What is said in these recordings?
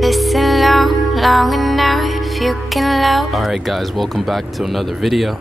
Listen long, long enough, you can love. Alright guys, welcome back to another video.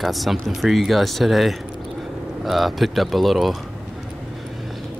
Got something for you guys today. Uh, picked up a little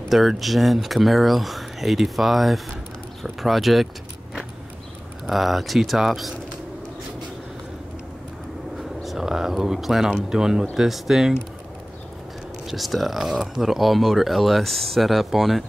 third gen Camaro 85 for project. Uh, T-tops. So uh, what we plan on doing with this thing, just a, a little all motor LS setup on it.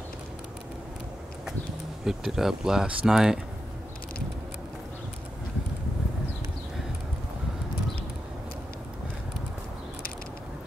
Picked it up last night.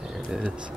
There it is.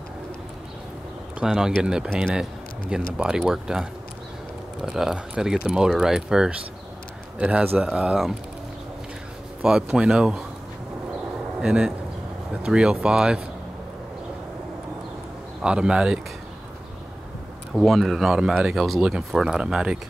Plan on getting it painted and getting the body work done. But uh, gotta get the motor right first. It has a um, 5.0 in it, a 305 automatic. I wanted an automatic, I was looking for an automatic.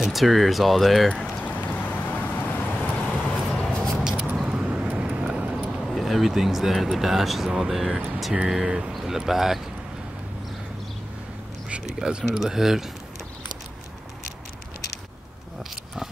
Interior is all there. Everything's there. The dash is all there. Interior in the back. Show you guys under the hood.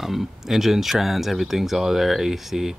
Um, engine, trans, everything's all there. AC,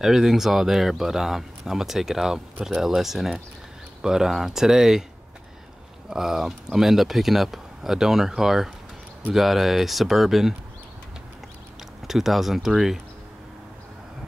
everything's all there. But um, I'm gonna take it out, put the LS in it. But uh, today, uh, I'm gonna end up picking up a donor car we got a Suburban 2003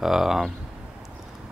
um,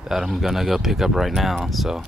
that I'm gonna go pick up right now. So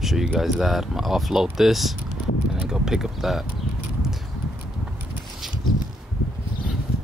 show you guys that. I'm gonna offload this and then go pick up that.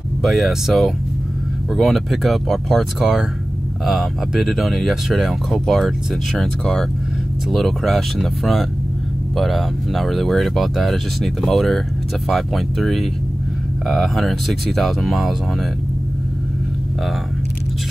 But yeah, so we're going to pick up our parts car. Um, I bidded on it yesterday on Copart. It's an insurance car. It's a little crashed in the front, but um, I'm not really worried about that. I just need the motor. It's a 5.3 uh, 160,000 miles on it. Um,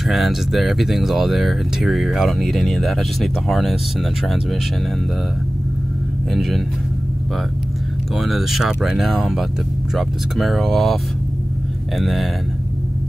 trans is there, everything's all there. Interior, I don't need any of that. I just need the harness and the transmission and the engine. But going to the shop right now, I'm about to drop this Camaro off, and then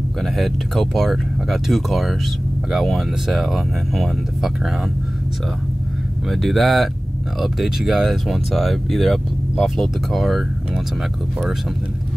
I'm gonna head to Copart. I got two cars. I got one to sell and then one to fuck around. So I'm gonna do that. I'll update you guys once I either up, offload the car and once I'm at Copart or something.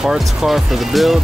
Parts car for the build.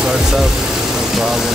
Starts up, no problem.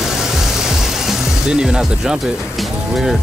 Didn't even have to jump it. It was weird.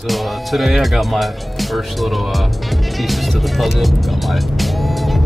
So uh, today I got my first little uh, pieces to the puzzle. Got my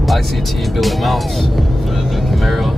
ICT billet mounts for the Camaro.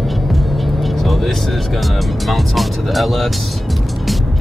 So this is gonna mount onto the LS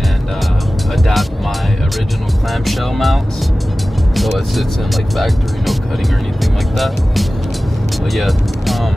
and uh, adapt my original clamshell mounts. So it sits in like factory, no cutting or anything like that. But yeah, um,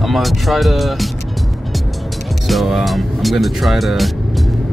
I'm gonna try to. So um, I'm gonna try to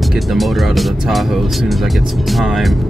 get the motor out of the Tahoe as soon as I get some time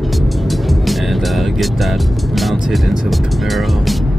and uh, get that mounted into the Camaro.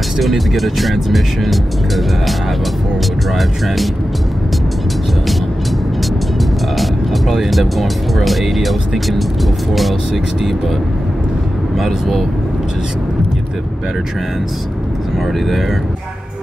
I still need to get a transmission because uh, I have a four-wheel drive tranny. So uh, I'll probably end up going 4L80. I was thinking go 4L60, but might as well just get the better trans because I'm already there.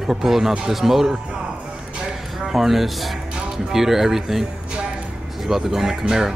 We're pulling out this motor, harness, computer, everything. This is about to go in the Camaro.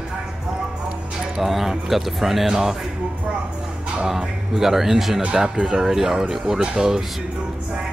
Uh, got the front end off. Uh, we got our engine adapters already. I already ordered those.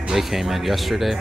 They came in yesterday.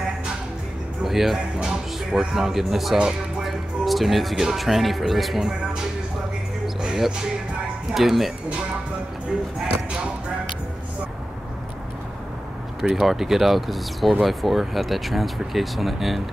But yeah, I'm just working on getting this out. Still need to get a tranny for this one. So yep, getting it. It's pretty hard to get out because it's 4x4. Had that transfer case on the end.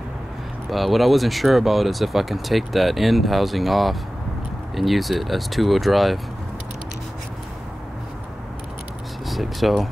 But what I wasn't sure about is if I can take that end housing off and use it as two-wheel drive so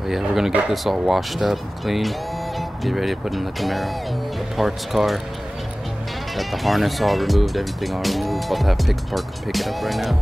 But yeah, we're gonna get this all washed up and clean. Get ready to put in the Camaro, the parts car. Got the harness all removed, everything all removed. About to have pick park pick it up right now.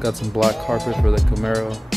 Got some black carpet for the Camaro.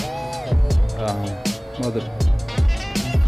Um, mother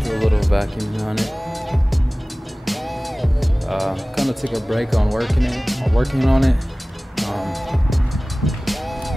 do a little vacuuming on it. Uh, kind of took a break on working it, on working on it. Um,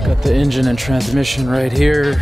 got the engine and transmission right here.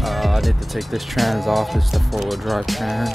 Uh, I need to take this trans off. It's the four-wheel drive trans.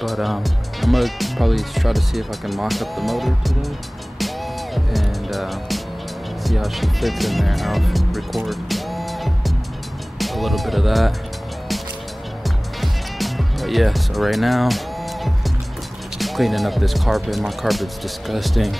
But um, I'm gonna probably try to see if I can mock up the motor today and uh, see how she fits in there. I'll record a little bit of that. But yeah, so right now, cleaning up this carpet. My carpet's disgusting,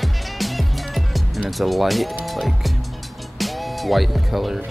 and it's a light, like white color.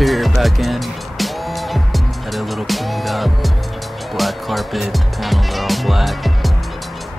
Interior back in. Had it a little cleaned up black carpet, the panels are all black.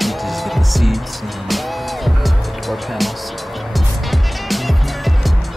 You just get the seats and the door panels.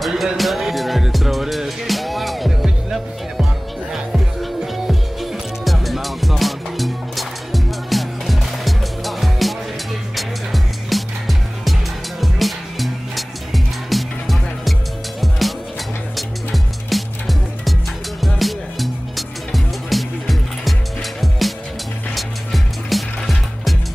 are Get ready to throw it in.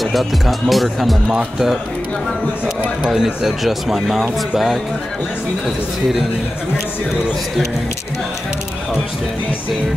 So I got the motor kind of mocked up. I probably need to adjust my mounts back because it's hitting the little steering, power steering right there.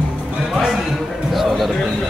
So I gotta bring the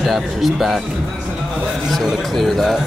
adapters back so to clear that.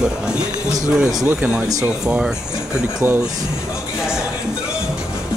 But um, this is what it's looking like so far. It's pretty close.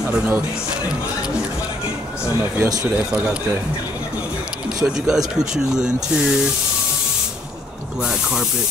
I don't know. If, I don't know if yesterday if I got the showed you guys pictures of the interior black carpet.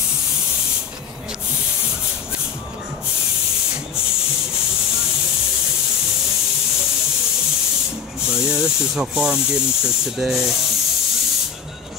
But yeah, this is how far I'm getting for today.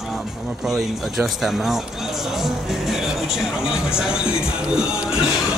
Um, I'm gonna probably adjust that mount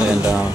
and um,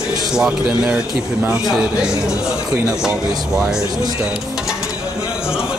just lock it in there, keep it mounted, and clean up all these wires and stuff.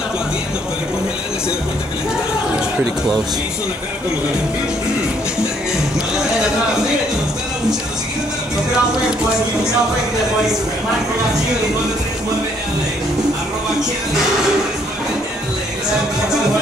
It's pretty close.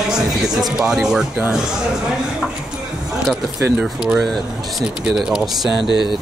I need to get this body work done. Got the fender for it. Just need to get it all sanded.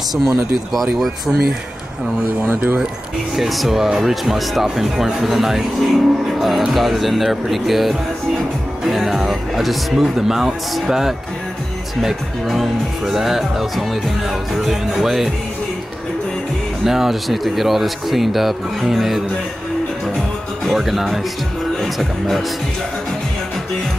Someone to do the body work for me. I don't really want to do it. Okay, so uh, I reached my stopping point for the night. Uh, got it in there pretty good. And uh, I just moved the mounts back to make room for that. That was the only thing that was really in the way. Now I just need to get all this cleaned up and painted and uh, organized. Looks like a mess.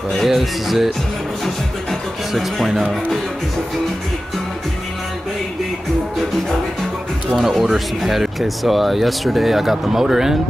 But yeah, this is it. 6.0. Want to order some headers. Okay, so uh, yesterday I got the motor in.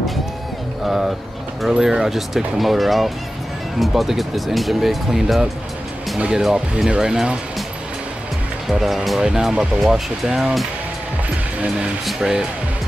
Uh, earlier I just took the motor out. I'm about to get this engine bay cleaned up. I'm gonna get it all painted right now. But uh, right now I'm about to wash it down and then spray it.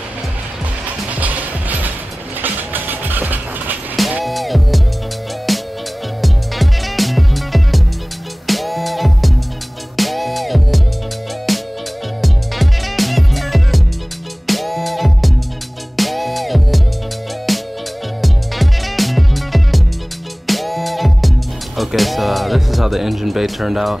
Bay turned out.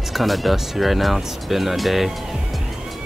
It's kind of dusty right now. It's been a day.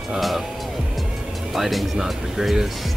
Uh, lighting's not the greatest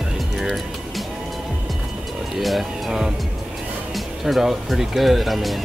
right here. But yeah, um, turned out pretty good. I mean,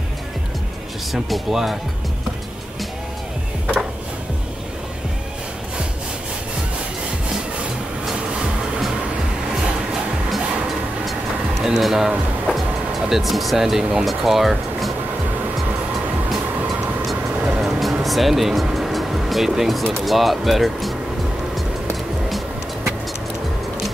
just simple black. And then um, I did some sanding on the car. Sanding made things look a lot better.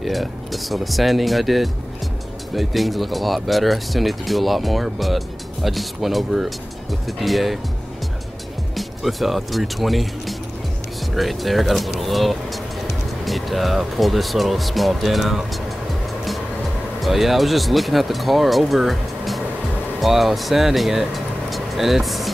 Yeah, so the sanding I did made things look a lot better. I still need to do a lot more, but I just went over with the DA with uh, 320. Right there, got a little low. Need to uh, pull this little small dent out. But yeah, I was just looking at the car over while I was sanding it, and it's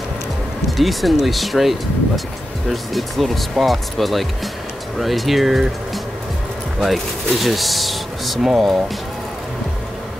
decently straight. Like there's it's little spots, but like right here, like it's just small.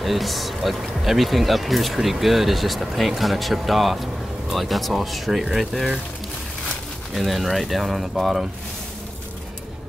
It's like everything up here is pretty good. It's just the paint kind of chipped off. But like that's all straight right there, and then right down on the bottom,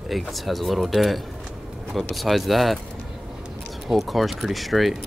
it has a little dent. But besides that, whole car's pretty straight.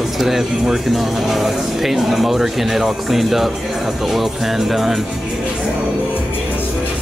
So today I've been working on uh, painting the motor, getting it all cleaned up, got the oil pan done,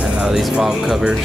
and uh, these valve covers.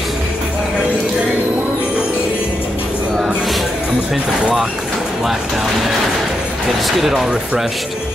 Uh, I'm gonna paint the block black down there. Yeah, just get it all refreshed.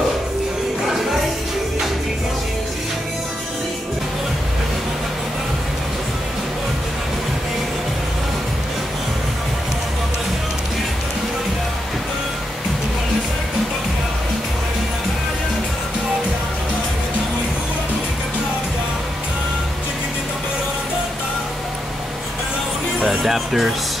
The adapters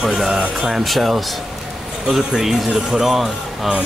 for the clamshells. Those are pretty easy to put on. Um,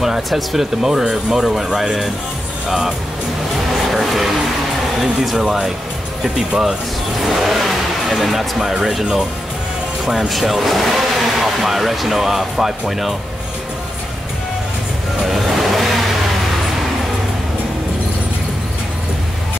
when I test fitted the motor, the motor went right in. Uh, perfect. I think these are like 50 bucks. And then that's my original clamshells off my original uh, 5.0.